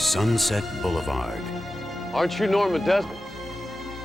Sunset Boulevard. Aren't you Norma Desmond?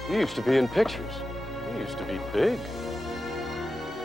You used to be in pictures. You used to be big.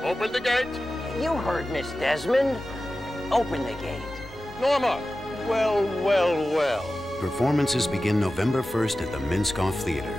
Open the gate. You heard Miss Desmond. Open the gate. Norma! Well, well, well. Performances begin November 1st at the Minskoff Theater.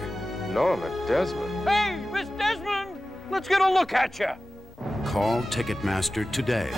Norma Desmond. Hey, Miss Desmond! Let's get a look at you. Call Ticketmaster today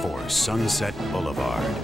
for Sunset Boulevard.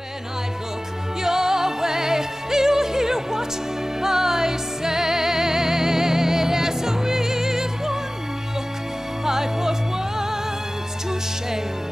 When I look your way, you hear what I say. With one look, I put words to shame.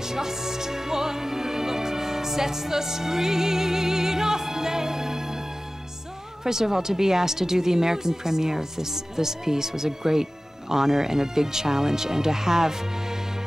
Just one look sets the screen aflame. So First of all, to be asked to do the American premiere of this, this piece was a great honor and a big challenge, and to have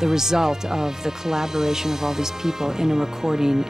the result of the collaboration of all these people in a recording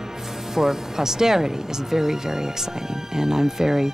for posterity is very, very exciting. And I'm very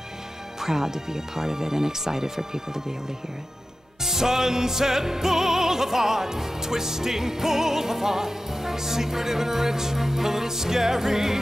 proud to be a part of it and excited for people to be able to hear it. Sunset Boulevard, twisting boulevard, secretive and rich, a little scary.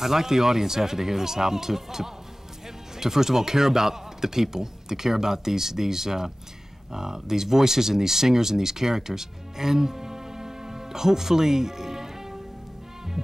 I'd like the audience after they hear this album to, to, to first of all care about the people, to care about these, these, uh, uh, these voices and these singers and these characters, and hopefully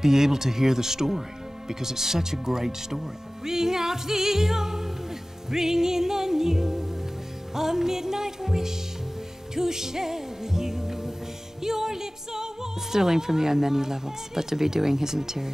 be able to hear the story because it's such a great story. Bring out the old, bring in the new, a midnight wish to share with you. Your lips are warm. It's thrilling for me on many levels, but to be doing his material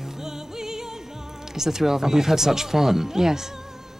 we alone. is the thrill of a And we've had such fun. Yes.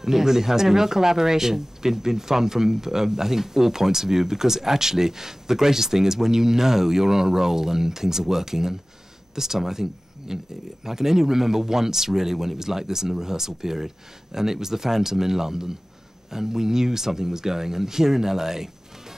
And it really has been been a real collaboration. It's been, been fun from, um, I think, all points of view because actually the greatest thing is when you know you're on a roll and things are working. And this time I think, you know, I can only remember once really when it was like this in the rehearsal period. And it was the Phantom in London. And we knew something was going. And here in LA,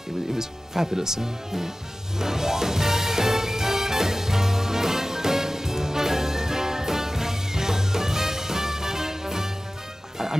it was, it was fabulous. And, you know,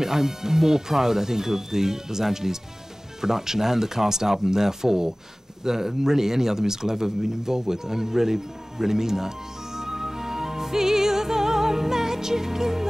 mean, I'm more proud, I think, of the Los Angeles production and the cast album, therefore, than really any other musical I've ever been involved with. I really, really mean that. Feel the magic in the